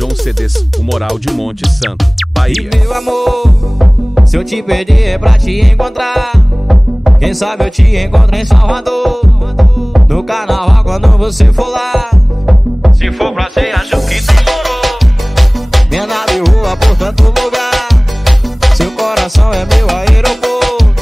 John Cedes, o moral de Monte Santo, Bahia. Meu amor, se eu te perder é pra te encontrar. Quem sabe eu te encontro em Salvador. No carnaval quando você for lá. Se for pra ser, acho que demorou. Minha nave rua por tanto lugar. Seu coração é meu aeroporto.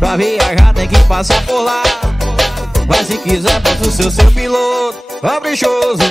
Pra viajar tem que passar por lá. Mas se quiser, posso ser seu piloto. Caprichoso,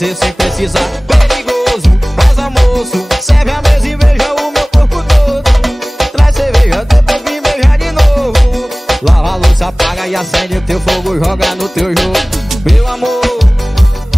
escudeiro sem precisar. Perigoso, faz almoço, serve a mesa e veja o meu corpo todo. Traz cerveja, depois me beijar de novo. Lava a louça, apaga e acende o teu fogo, joga no teu jogo. Meu amor,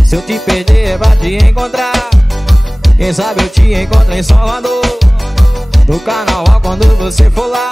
se eu te perder é pra te encontrar. Quem sabe eu te encontro em Salvador No carnaval quando você for lá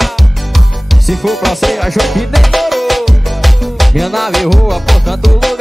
Se for pra você achou que demorou Minha nave rua por tanto lugar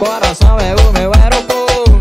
coração é o meu aeroporto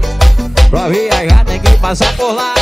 Pra viajar tem que passar por lá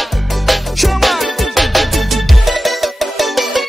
Chama!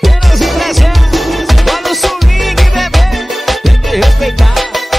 Menos impressão Olha o swing, bebê Tem que respeitar,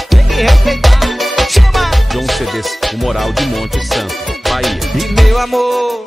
tem que respeitar Chama! John Cedes, o moral de Monte Santo, Bahia. E meu amor,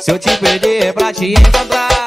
se eu te perder é pra te encontrar.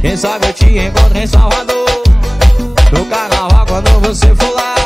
Quem sabe eu te encontro em Salvador. No carnaval quando você for lá.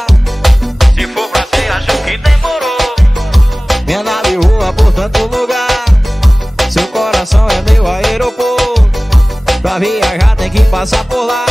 Pra viajar tem que passar por lá.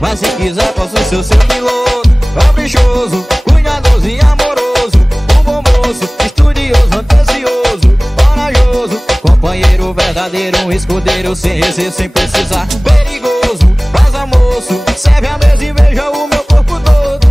Mas se quiser, posso ser seu piloto. Caprichoso, cuidadoso e amoroso. Um bom moço, estudioso, antecioso, corajoso. Companheiro verdadeiro, um escudeiro sem receio, sem precisar. Perigoso, faz almoço, serve a mesa e veja o meu corpo todo.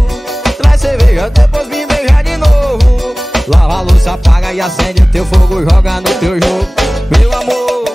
Traz cerveja, depois me beija de novo. Lava a louça, apaga e acende o teu fogo, joga no teu jogo. Meu amor,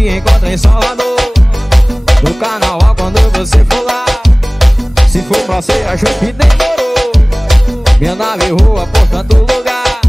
te encontro em Salvador. No carnaval quando você for lá. Se for pra você, acho que demorou. Minha nave rua por tanto lugar.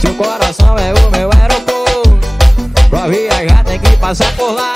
Seu coração é o meu aeroporto. Pra viajar tem que passar por lá.